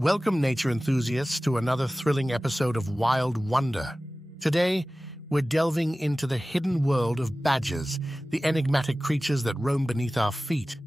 Welcome, nature enthusiasts, to another thrilling episode of Wild Wonder. Today, we're delving into the hidden world of badgers, the enigmatic creatures that roam beneath our feet.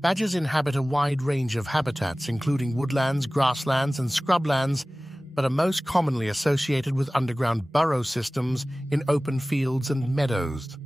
Badgers inhabit a wide range of habitats, including woodlands, grasslands, and scrublands, but are most commonly associated with underground burrow systems in open fields and meadows.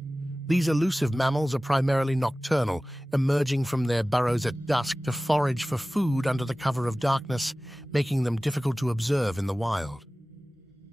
These elusive mammals are primarily nocturnal, emerging from their burrows at dusk to forage for food under the cover of darkness, making them difficult to observe in the wild.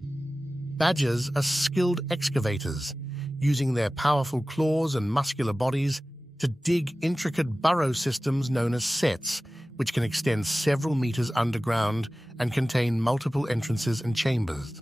Badgers are skilled excavators, using their powerful claws and muscular bodies to dig intricate burrow systems known as setts, which can extend several meters underground and contain multiple entrances and chambers.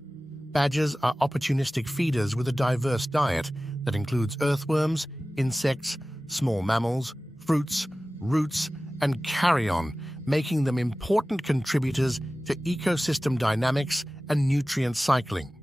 Badgers are opportunistic feeders with a diverse diet that includes earthworms, insects, small mammals, fruits, roots, and carrion, making them important contributors to ecosystem dynamics and nutrient cycling.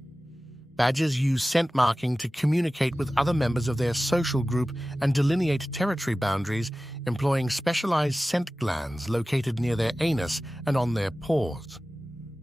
Badgers use scent marking to communicate with other members of their social group and delineate territory boundaries, employing specialized scent glands located near their anus and on their paws.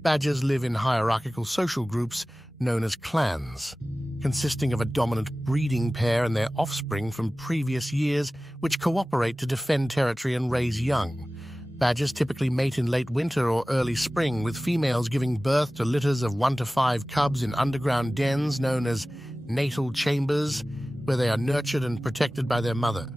Badgers live in hierarchical social groups known as clans, consisting of a dominant breeding pair and their offspring from previous years, which cooperate to defend territory and raise young. Badgers typically mate in late winter or early spring, with females giving birth to litters of one to five cubs in underground dens known as natal chambers, where they are nurtured and protected by their mother.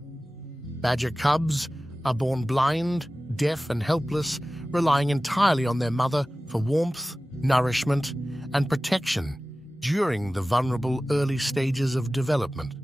Badger cubs are born blind, deaf, and helpless, relying entirely on their mother for warmth, nourishment, and protection during the vulnerable early stages of development.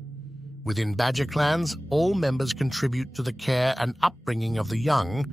Within badger clans, all members contribute to the care and upbringing of the young,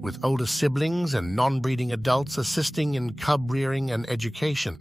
with older siblings and non-breeding adults assisting in cub rearing and education.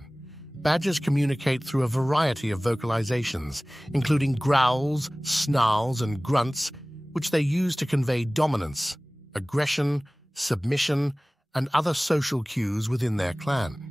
Badgers communicate through a variety of vocalizations, including growls, snarls, and grunts, which they use to convey dominance, aggression, submission, and other social cues within their clan.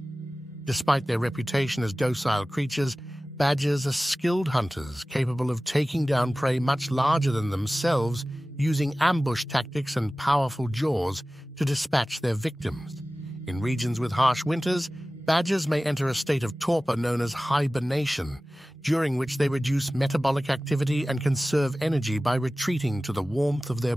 Despite their reputation as docile creatures, badgers are skilled hunters capable of taking down prey much larger than themselves using ambush tactics and powerful jaws to dispatch their victims. In regions with harsh winters, badgers may enter a state of torpor known as hibernation, during which they reduce metabolic activity and conserve energy by retreating to the warmth of their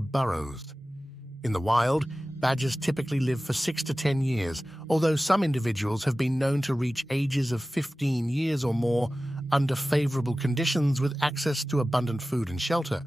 burrows. In the wild, badgers typically live for 6 to 10 years, although some individuals have been known to reach ages of 15 years or more under favorable conditions with access to abundant food and shelter.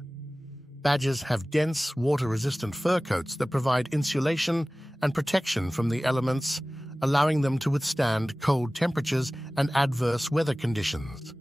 Badgers have dense, water-resistant fur coats that provide insulation and protection from the elements, allowing them to withstand cold temperatures and adverse weather conditions.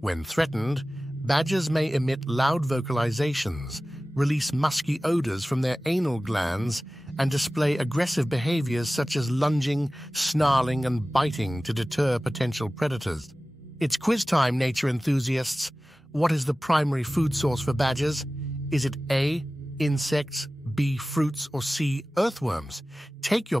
When threatened, badgers may emit loud vocalizations, release musky odors from their anal glands, and display aggressive behaviors such as lunging, snarling, and biting to deter potential predators. It's quiz time, nature enthusiasts. What is the primary food source for badgers? Is it A, insects, B, fruits, or C, earthworms? Take your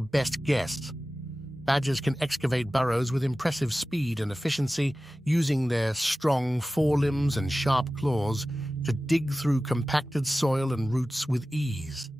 best guess. Badgers can excavate burrows with impressive speed and efficiency, using their strong forelimbs and sharp claws to dig through compacted soil and roots with ease.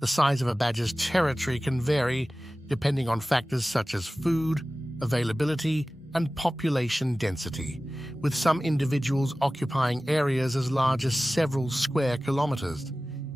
The size of a badger's territory can vary depending on factors such as food, availability, and population density, with some individuals occupying areas as large as several square kilometers.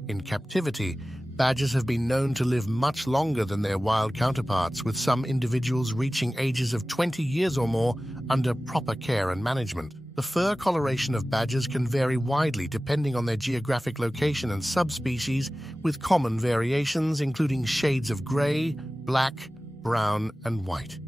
In captivity, Badgers have been known to live much longer than their wild counterparts, with some individuals reaching ages of 20 years or more under proper care and management. The fur coloration of badgers can vary widely depending on their geographic location and subspecies, with common variations including shades of gray, black, brown, and white.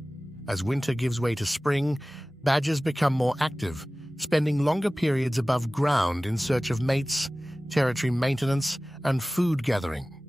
As winter gives way to spring, badgers become more active, spending longer periods above ground in search of mates, territory maintenance, and food gathering.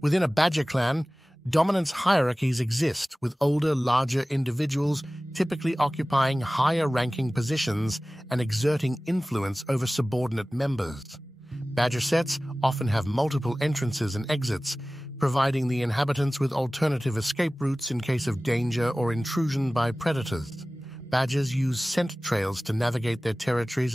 Within a badger clan, dominance hierarchies exist, with older, larger individuals typically occupying higher ranking positions and exerting influence over subordinate members. Badger setts often have multiple entrances and exits, providing the inhabitants with alternative escape routes in case of danger or intrusion by predators. Badgers use scent trails to navigate their territories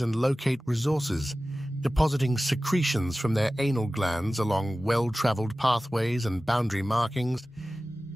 and locate resources, depositing secretions from their anal glands along well-traveled pathways and boundary markings.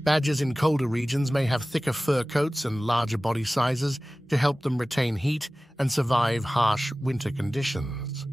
Badgers in colder regions may have thicker fur coats and larger body sizes to help them retain heat and survive harsh winter conditions.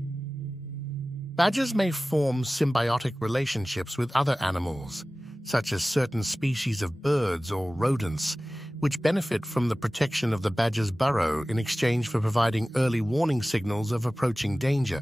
Badgers may form symbiotic relationships with other animals, such as certain species of birds or rodents, which benefit from the protection of the badger's burrow in exchange for providing early warning signals of approaching danger.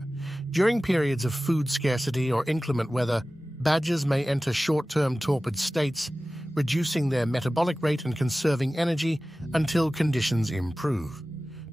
During periods of food scarcity or inclement weather, badgers may enter short-term torpid states reducing their metabolic rate and conserving energy until conditions improve.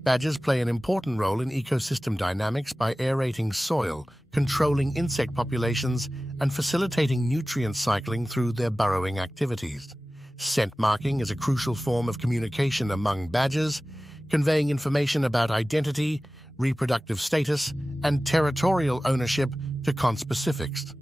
Badgers play an important role in ecosystem dynamics by aerating soil, controlling insect populations, and facilitating nutrient cycling through their burrowing activities. Scent marking is a crucial form of communication among badgers, conveying information about identity, reproductive status, and territorial ownership to conspecifics.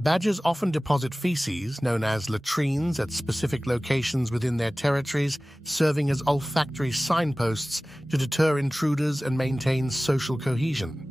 Badgers often deposit feces, known as latrines, at specific locations within their territories, serving as olfactory signposts to deter intruders and maintain social cohesion.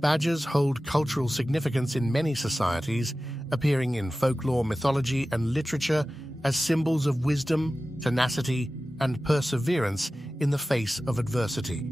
Badgers hold cultural significance in many societies, appearing in folklore, mythology, and literature as symbols of wisdom, tenacity, and perseverance in the face of adversity.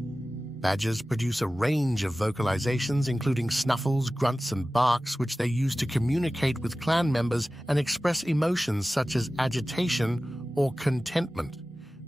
Badgers produce a range of vocalizations, including snuffles, grunts, and barks, which they use to communicate with clan members and express emotions such as agitation or contentment.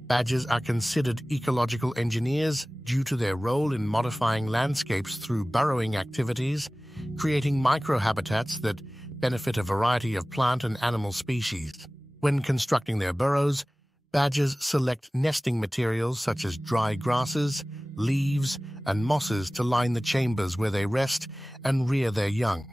Badgers are considered ecological engineers due to their role in modifying landscapes through burrowing activities, creating microhabitats that benefit a variety of plant and animal species. When constructing their burrows, badgers select nesting materials such as dry grasses, leaves, and mosses to line the chambers where they rest and rear their young.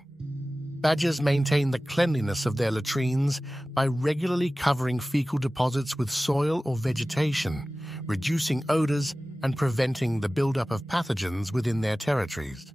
Badgers maintain the cleanliness of their latrines by regularly covering fecal deposits with soil or vegetation, reducing odors and preventing the buildup of pathogens within their territories.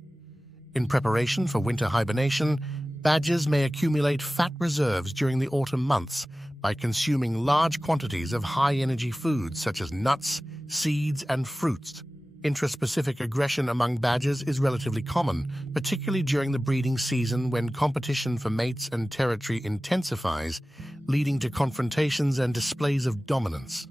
In preparation for winter hibernation, badgers may accumulate fat reserves during the autumn months by consuming large quantities of high-energy foods such as nuts, seeds, and fruits. Intraspecific aggression among badgers is relatively common, particularly during the breeding season when competition for mates and territory intensifies, leading to confrontations and displays of dominance.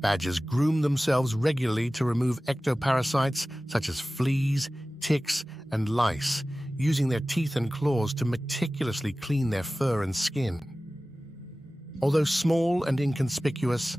Badgers groom themselves regularly to remove ectoparasites such as fleas, ticks, and lice, using their teeth and claws to meticulously clean their fur and skin. Although small and inconspicuous,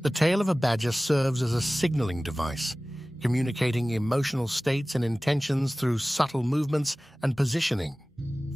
the tail of a badger serves as a signaling device, communicating emotional states and intentions through subtle movements and positioning.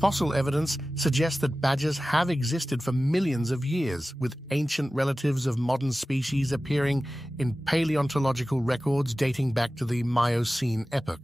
Fossil evidence suggests that badgers have existed for millions of years, with ancient relatives of modern species appearing in paleontological records dating back to the Miocene epoch.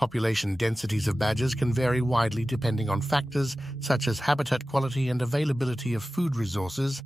Population densities of badgers can vary widely depending on factors such as habitat quality and availability of food resources,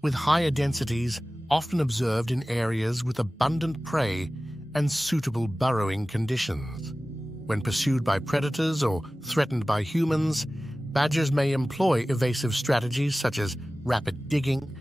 with higher densities often observed in areas with abundant prey and suitable burrowing conditions. When pursued by predators or threatened by humans, badgers may employ evasive strategies such as rapid digging.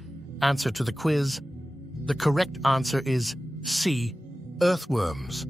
Answer to the quiz. The correct answer is C. Earthworms.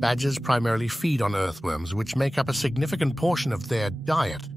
Badgers primarily feed on earthworms, which make up a significant portion of their diet.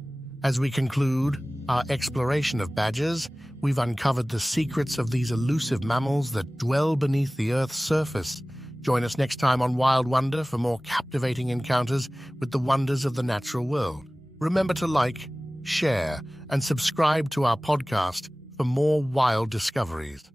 As we conclude our exploration of badgers, we've uncovered the secrets of these elusive mammals that dwell beneath the Earth's surface Join us next time on Wild Wonder for more captivating encounters with the wonders of the natural world. Remember to like, share, and subscribe to our podcast for more wild discoveries.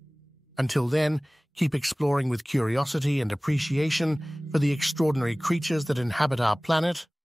Until then, keep exploring with curiosity and appreciation for the extraordinary creatures that inhabit our planet